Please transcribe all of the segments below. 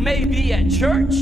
may be at church,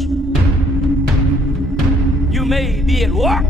you may be at work,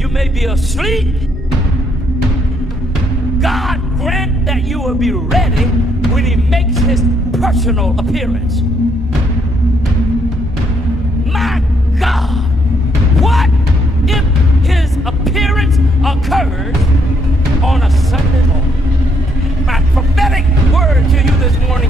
you may be asleep. God grant that you will be ready when He makes His personal appearance. My God, what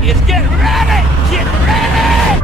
is get ready! Get ready!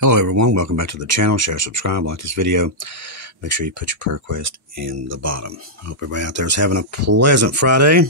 Hello everyone, welcome back to the channel. Share, subscribe, like this video. Make sure you put your prayer request in the bottom. I hope everybody out there is having a pleasant Friday.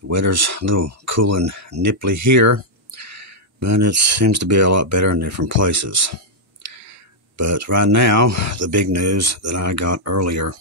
The weather's a little cool and nipply here, but it seems to be a lot better in different places. But right now, the big news that I got earlier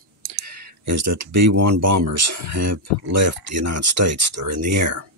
is that the B-1 bombers have left the United States. They're in the air.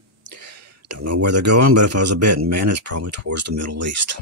Don't know where they're going, but if I was a betting man, it's probably towards the Middle East.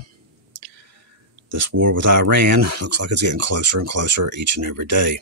This war with Iran looks like it's getting closer and closer each and every day.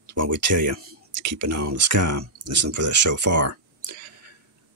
That's why we tell you to keep an eye on the sky. Listen for that shofar.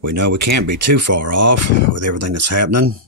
We know we can't be too far off with everything that's happening,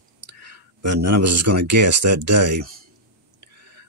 but none of us is going to guess that day.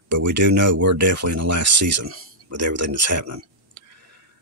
But we do know we're definitely in the last season with everything that's happening.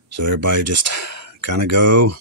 So everybody just kind of go,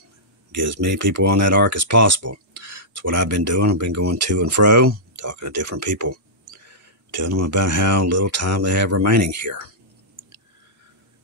get as many people on that ark as possible. That's what I've been doing. I've been going to and fro, talking to different people, telling them about how little time they have remaining here.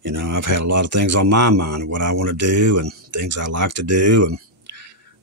You know, I've had a lot of things on my mind, what I want to do and things I like to do. And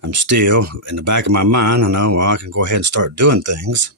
I'm still, in the back of my mind, I know, well, I can go ahead and start doing things.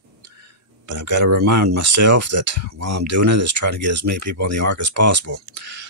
But I've got to remind myself that while I'm doing it, is trying to get as many people on the ark as possible.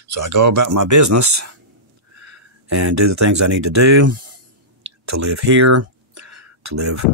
So I go about my business and do the things I need to do to live here, to live,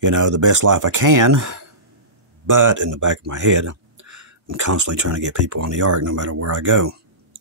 you know, the best life I can. But in the back of my head, I'm constantly trying to get people on the ark no matter where I go.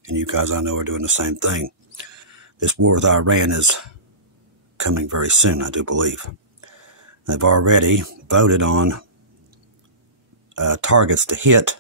And you guys I know are doing the same thing. This war with Iran is coming very soon, I do believe. They've already voted on uh, targets to hit,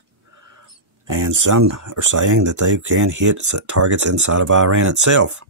and some are saying that they can hit targets inside of Iran itself.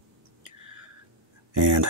And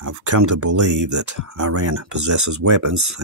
I've come to believe that Iran possesses weapons,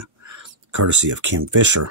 courtesy of Kim Fisher.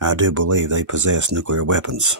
I do believe they possess nuclear weapons.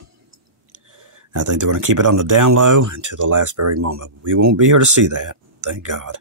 I think they're going to keep it on the down low until the last very moment. We won't be here to see that, thank God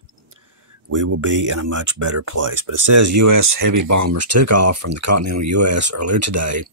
we will be in a much better place. But it says U.S. heavy bombers took off from the continental U.S. earlier today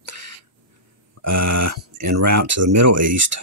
uh, en route to the Middle East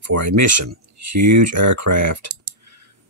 for a mission. Huge aircraft.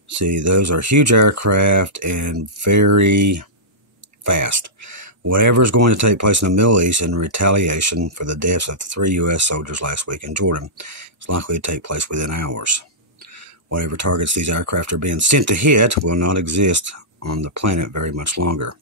See, those are huge aircraft and very fast. Whatever is going to take place in the Middle East in retaliation for the deaths of the three U.S. soldiers last week in Jordan is likely to take place within hours. Whatever targets these aircraft are being sent to hit will not exist on the planet very much longer.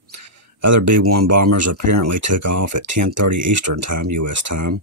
Other B-1 bombers apparently took off at 10:30 Eastern Time, U.S. time,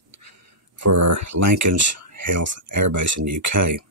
for Lakensh Heath Air Base in the UK.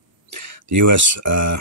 The U.S. Uh,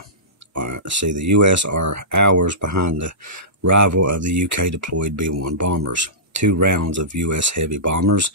see, the U.S. are hours behind the rival of the UK deployed B-1 bombers. Two rounds of U.S. heavy bombers.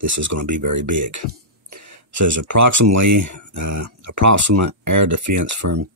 This is going to be very big. says approximately uh, approximate air defense from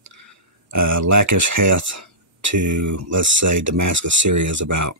uh, Heath to, let's say, Damascus, Syria is about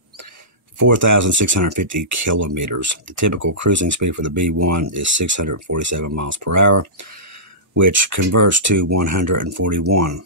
4,650 kilometers. The typical cruising speed for the B 1 is 647 miles per hour, which converts to 141.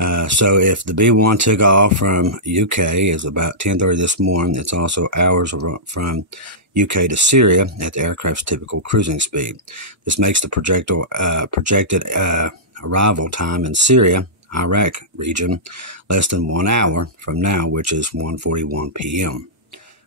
Uh, so if the B1 took off from UK is about 10:30 this morning, it's also hours from UK to Syria at the aircraft's typical cruising speed. This makes the projectile, uh, projected uh, arrival time in Syria Iraq region less than one hour from now, which is 1:41 p.m.,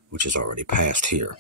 which is already past here.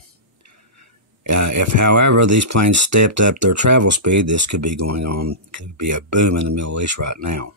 Uh, if, however, these planes stepped up their travel speed, this could be going on, could be a boom in the Middle East right now.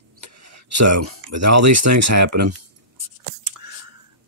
So, with all these things happening,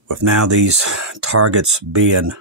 with now these targets being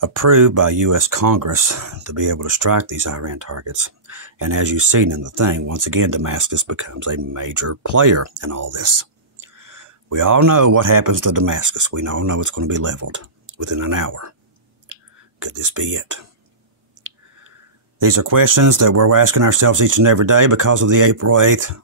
approved by U.S. Congress to be able to strike these Iran targets. And as you've seen in the thing, once again, Damascus becomes a major player in all this. We all know what happens to Damascus. We all know it's going to be leveled within an hour. Could this be it? These are questions that we're asking ourselves each and every day because of the April 8th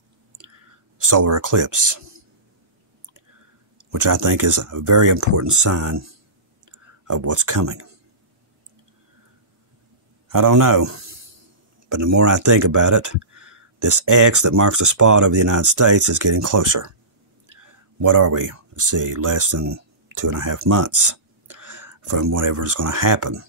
solar eclipse, which I think is a very important sign of what's coming. I don't know, but the more I think about it, this X that marks the spot of the United States is getting closer. What are we? Let's see, less than two and a half months from whatever is going to happen.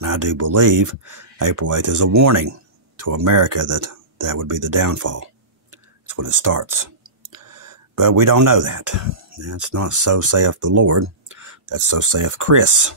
And I do believe April 8th is a warning to America that that would be the downfall. That's when it starts. But we don't know that. That's not so saith the Lord. That's so saith Chris.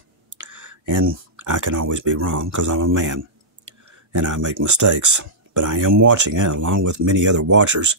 And I can always be wrong because I'm a man and I make mistakes. But I am watching it along with many other watchers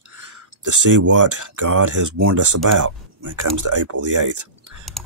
to see what God has warned us about when it comes to April the 8th.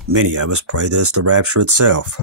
Many of us pray that it's the rapture itself.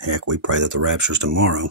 Heck, we pray that the rapture is tomorrow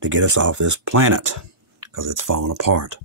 to get us off this planet because it's falling apart.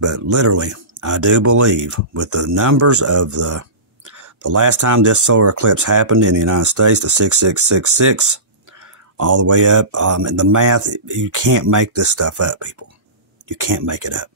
But literally, I do believe with the numbers of the the last time this solar eclipse happened in the United States, the 6666, all the way up, um, the math, you can't make this stuff up, people. You can't make it up.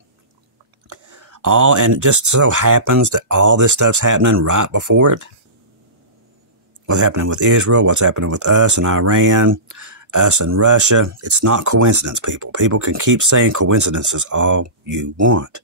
All, and it just so happens that all this stuff's happening right before it what's happening with Israel, what's happening with us and Iran, us and Russia. It's not coincidence, people. People can keep saying coincidences all you want,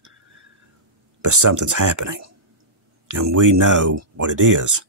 but something's happening. And we know what it is.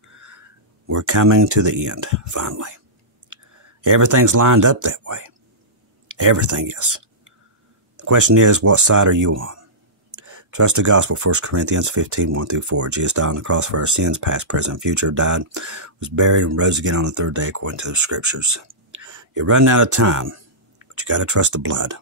We're coming to the end, finally. Everything's lined up that way. Everything is. The question is, what side are you on? Trust the gospel, 1 Corinthians 15, 1 through 4. Jesus died on the cross for our sins, past, present, future, died, was buried, and rose again on the third day according to the scriptures. You're running out of time, but you got to trust the blood.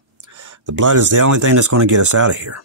The blood is the only thing that's going to get us out of here.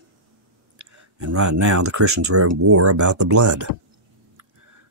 And right now, the Christians are at war about the blood.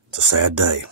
It's a sad day.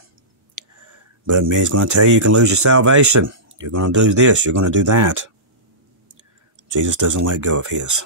But me's going to tell you you can lose your salvation. You're going to do this. You're going to do that. Jesus doesn't let go of his.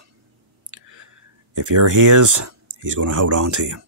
If you're His, He's going to hold on to you.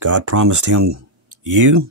God promised him you,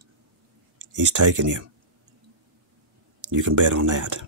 He's taking you. You can bet on that.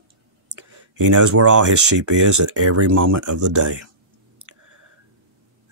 He knows where all His sheep is at every moment of the day.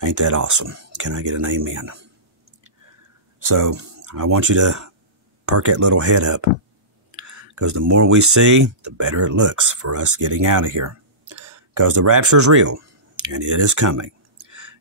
Ain't that awesome? Can I get an amen? So I want you to perk that little head up because the more we see, the better it looks for us getting out of here. Because the rapture is real and it is coming.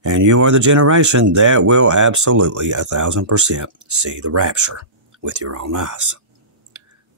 And you are the generation that will absolutely a thousand percent see the rapture with your own eyes.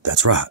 That's right.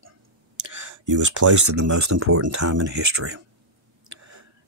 You was placed in the most important time in history.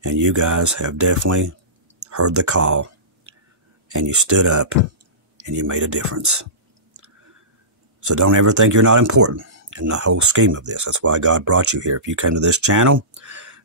And you guys have definitely heard the call and you stood up and you made a difference. So don't ever think you're not important in the whole scheme of this. That's why God brought you here. If you came to this channel,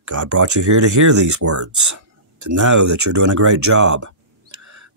God brought you here to hear these words to know that you're doing a great job,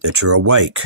that you're awake,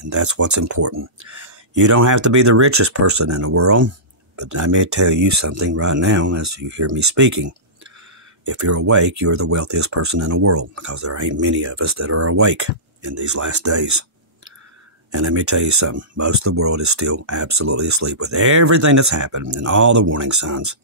and that's what's important. You don't have to be the richest person in the world, but I may tell you something right now as you hear me speaking. If you're awake, you're the wealthiest person in the world because there ain't many of us that are awake in these last days. And let me tell you something, most of the world is still absolutely asleep with everything that's happened and all the warning signs.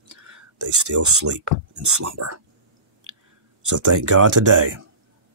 They still sleep and slumber. So thank God today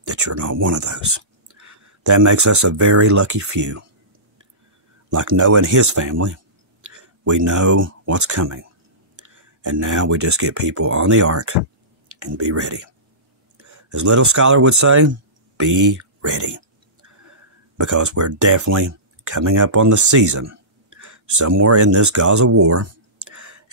that you're not one of those. That makes us a very lucky few. Like Noah and his family, we know what's coming. And now we just get people on the ark and be ready. As Little Scholar would say, be ready. Because we're definitely coming up on the season somewhere in this Gaza war.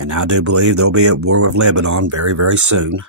And I do believe they'll be at war with Lebanon very, very soon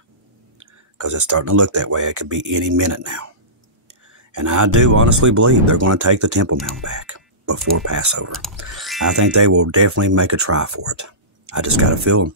because it's starting to look that way. It could be any minute now. And I do honestly believe they're going to take the Temple Mount back before Passover. I think they will definitely make a try for it. I just got a feeling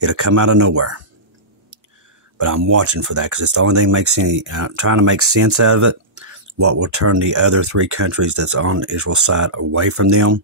it'll come out of nowhere. But I'm watching for that because it's the only thing that makes any, uh, trying to make sense out of it. What will turn the other three countries that's on Israel's side away from them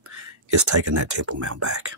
is taking that Temple Mount back.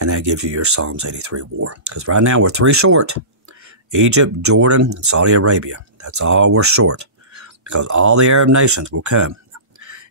And that gives you your Psalms 83 war. Because right now we're three short. Egypt, Jordan, and Saudi Arabia. That's all we're short because all the Arab nations will come.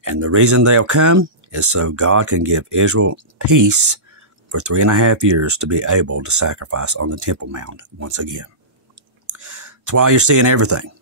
And the reason they'll come is so God can give Israel peace for three and a half years to be able to sacrifice on the Temple Mount once again. That's why you're seeing everything.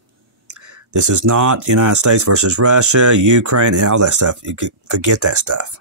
This is not United States versus Russia, Ukraine, and all that stuff. You forget that stuff.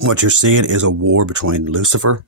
What you're seeing is a war between Lucifer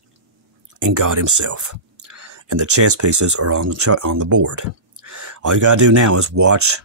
and God Himself. And the chess pieces are on the, on the board. All you got to do now is watch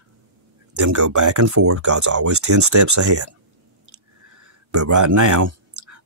them go back and forth. God's always 10 steps ahead. But right now,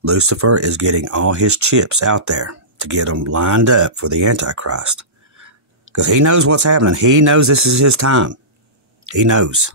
Lucifer is getting all his chips out there to get them lined up for the Antichrist. Because he knows what's happening. He knows this is his time. He knows.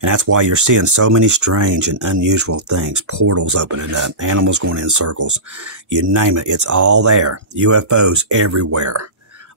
And that's why you're seeing so many strange and unusual things. Portals opening up, animals going in circles. You name it, it's all there. UFOs everywhere,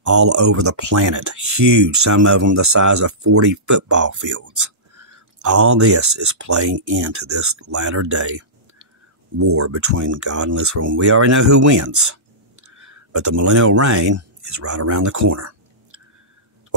all over the planet. Huge, some of them the size of 40 football fields. All this is playing into this latter day war between God and Lucifer. We already know who wins, but the millennial reign is right around the corner.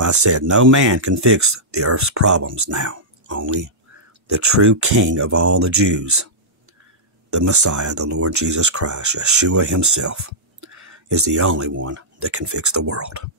Well, I said no man can fix the earth's problems now. Only the true King of all the Jews, the Messiah, the Lord Jesus Christ, Yeshua himself, is the only one that can fix the world.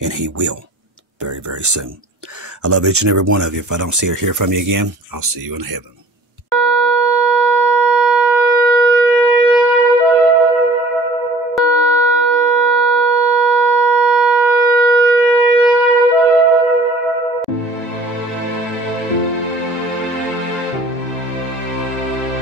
And he will very, very soon. I love each and every one of you. If I don't see or hear from you again, I'll see you in heaven.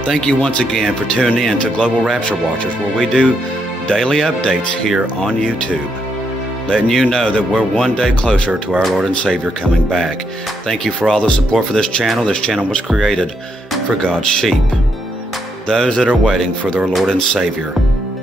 Thank you once again for tuning in to Global Rapture Watchers, where we do daily updates here on YouTube, letting you know that we're one day closer to our Lord and Savior coming back. Thank you for all the support for this channel. This channel was created for God's sheep, those that are waiting for their Lord and Savior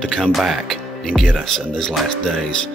to come back and get us in these last days.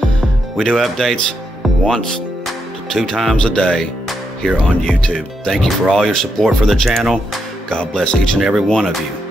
We do updates once to two times a day here on YouTube. Thank you for all your support for the channel. God bless each and every one of you.